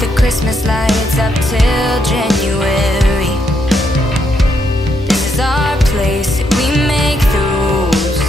the Christmas lights up till January. This is our place, we make the rules.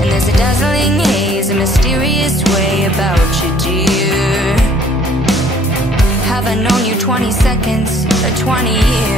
And there's a dazzling haze, a mysterious way about you, dear. Have I known you 20 seconds or 20 years?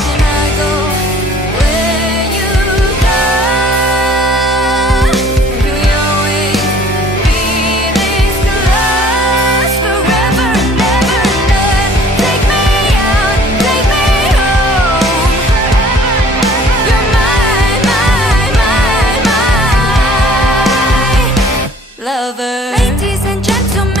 lover. Ladies and gentlemen.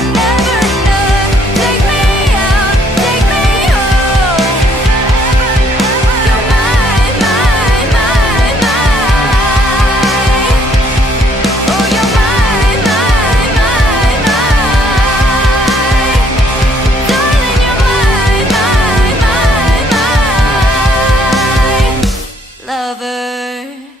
sure